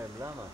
להם, למה?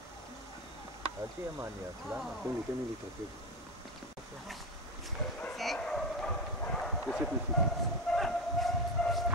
אל תהיה מניאק, למה? תן לי, תן לי להתרכז. Sou מסיק.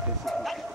כסף מסיק.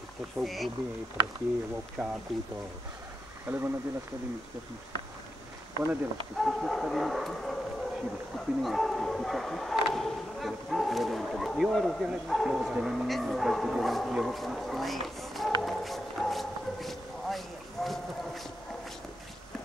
tutto ciò che dentro, sievo, ciacuto. Allora, buona della scadimista. Buona della. Rozdělení, každý dělá jeho funkci.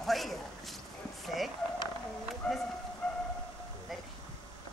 Olha. Sei.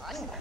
Olha.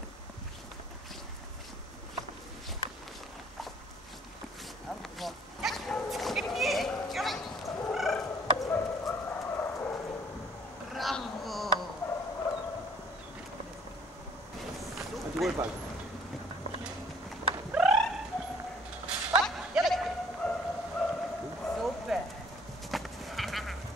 Bravo.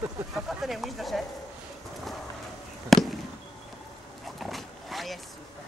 Ma quanto ne hai visto c'è? Oh, è super.